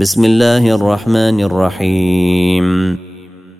بسم الله الرحمن الرحيم.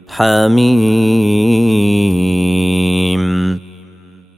حميم.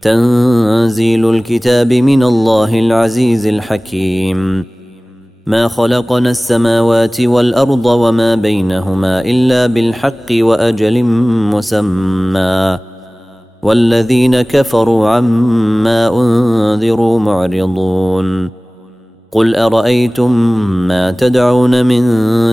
تنزيل الكتاب من الله العزيز الحكيم. ما خلقنا السماوات والأرض وما بينهما إلا بالحق وأجل مسمى. والذين كفروا عما أنذروا معرضون. قل ارايتم ما تدعون من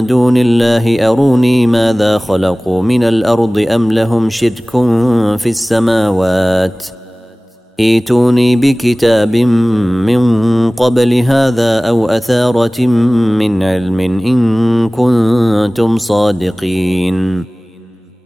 دون الله اروني ماذا خلقوا من الأرض ام لهم شرك في السماوات ايتوني بكتاب من قبل هذا أو اثاره من علم ان كنتم صادقين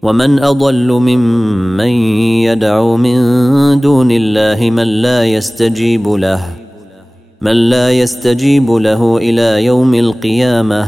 ومن اضل ممن يدعو من دون الله من لا يستجيب له من لا يستجيب له إلى يوم القيامة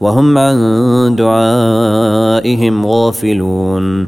وهم عن دعائهم غافلون.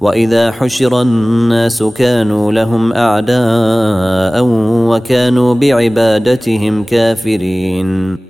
وإذا حشر الناس كانوا لهم أعداء وكانوا بعبادتهم كافرين.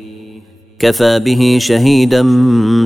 كفى به شهيدا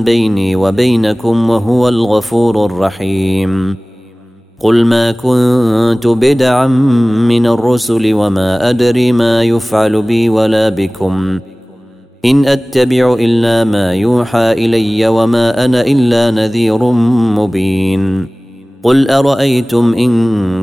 بيني وبينكم وهو الغفور الرحيم. قل ما كنت بدعا من الرسل وما أدري ما يفعل بي ولا بكم. إن أتبع إلا ما يوحى إلي وما أنا إلا نذير مبين. قل أرأيتم إن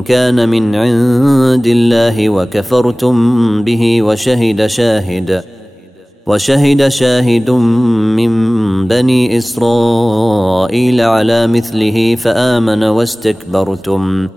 كان من عند الله وكفرتم به وشهد شاهد وشهد شاهد من بني إسرائيل على مثله فآمن واستكبرتم.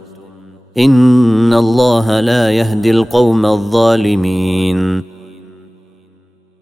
إن الله لا يهدي القوم الظالمين.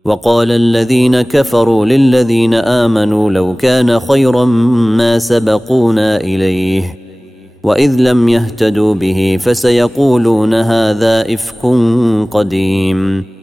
وقال الذين كفروا للذين آمنوا لو كان خيرا ما سبقونا إليه وإذ لم يهتدوا به فسيقولون هذا إفك قديم.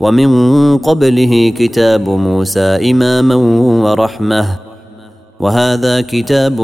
ومن قبله كتاب موسى إماما ورحمة. وهذا كتاب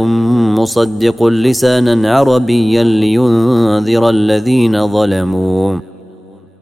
مصدق لسانا عربيا لينذر الذين ظلموا.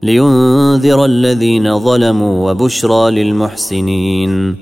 لينذر الذين ظلموا وبشرى للمحسنين.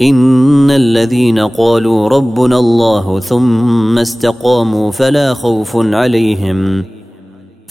إن الذين قالوا ربنا الله ثم استقاموا فلا خوف عليهم.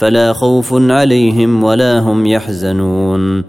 فلا خوف عليهم ولا هم يحزنون.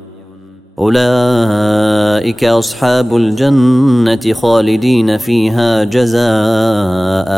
أولئك أصحاب الجنة خالدين فيها جزاء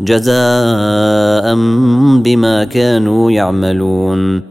جزاء بما كانوا يعملون.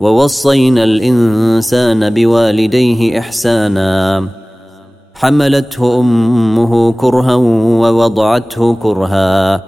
ووصينا الإنسان بوالديه إحسانا. حملته أمه كرها ووضعته كرها.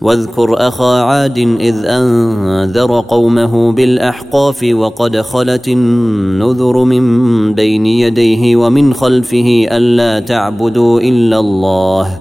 واذكر أخا عاد إذ أنذر قومه بالأحقاف وقد خلت النذر من بين يديه ومن خلفه ألا تعبدوا إلا الله.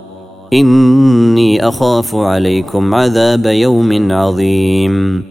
إني أخاف عليكم عذاب يوم عظيم.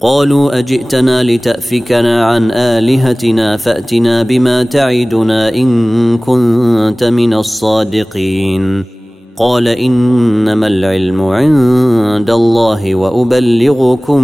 قالوا أجئتنا لتأفكنا عن آلهتنا فأتنا بما تعدنا إن كنت من الصادقين. قال إنما العلم عند الله وأبلغكم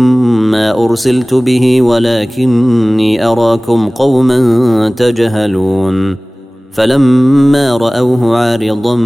ما أرسلت به ولكني أراكم قوما تجهلون. فلما رأوه عارضا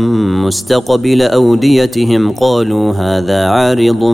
مستقبل أوديتهم قالوا هذا عارض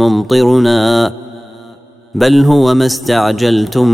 ممطرنا. بل هو ما استعجلتم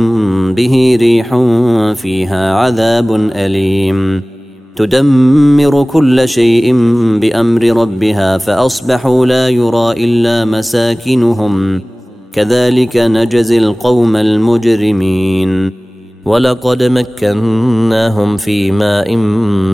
به ريح فيها عذاب أليم. تدمر كل شيء بأمر ربها فأصبحوا لا يرى إلا مساكنهم. كذلك نجزي القوم المجرمين. ولقد مكناهم في ماء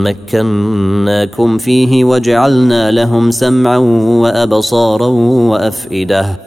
مكناكم فيه وجعلنا لهم سمعا وأبصارا وأفئدة.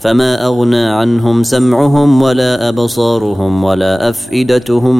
فما أغنى عنهم سمعهم ولا أبصارهم ولا أفئدتهم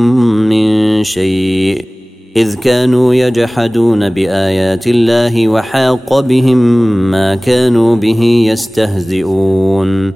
من شيء. إذ كانوا يجحدون بآيات الله وحاق بهم ما كانوا به يستهزئون.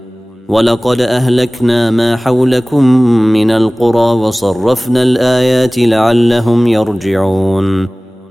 ولقد أهلكنا ما حولكم من القرى وصرفنا الآيات لعلهم يرجعون.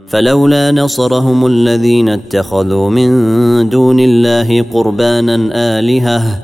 فلولا نصرهم الذين اتخذوا من دون الله قربانا آلهة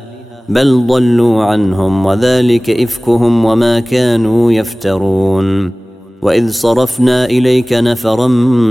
بل ضلوا عنهم وذلك إفكهم وما كانوا يفترون. واذ صرفنا اليك نفرا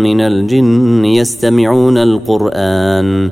من الجن يستمعون القران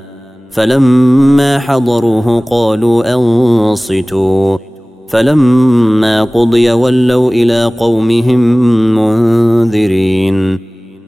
فلما حضروه قالوا انصتوا فلما قضي ولوا إلى قومهم منذرين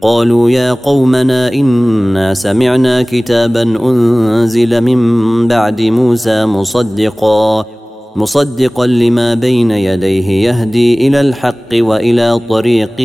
قالوا يا قومنا انا سمعنا كتابا انزل من بعد موسى مصدقا مصدقا لما بين يديه يهدي إلى الحق وإلى طريق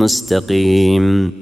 مستقيم.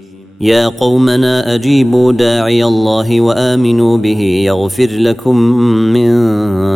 يا قومنا أجيبوا داعي الله وآمنوا به يغفر لكم من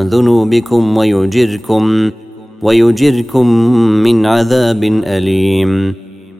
ذنوبكم ويجركم ويجركم من عذاب أليم.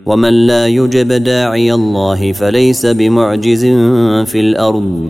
ومن لا يجب داعي الله فليس بمعجز في الأرض.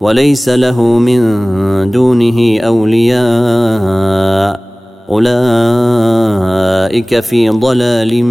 وليس له من دونه أولياء. أولئك في ضلال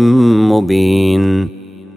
مبين.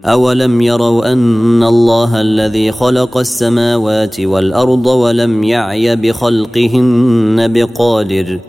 أولم يروا أن الله الذي خلق السماوات والأرض ولم يعي بخلقهن بقادر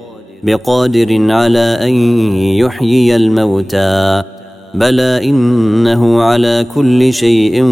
بقادر على أن يحيي الموتى. بلى إنه على كل شيء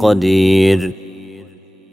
قدير.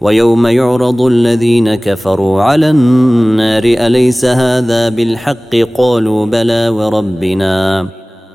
ويوم يعرض الذين كفروا على النار أليس هذا بالحق؟ قالوا بلى وربنا.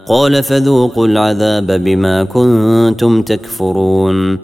قال فذوقوا العذاب بما كنتم تكفرون.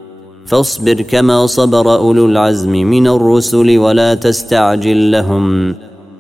فاصبر كما صبر أولو العزم من الرسل ولا تستعجل لهم.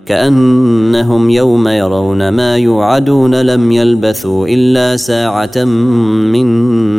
كأنهم يوم يرون ما يوعدون لم يلبثوا إلا ساعة من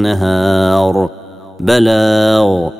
نهار. بلاغ.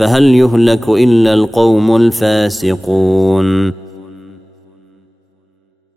فهل يهلك إلا القوم الفاسقون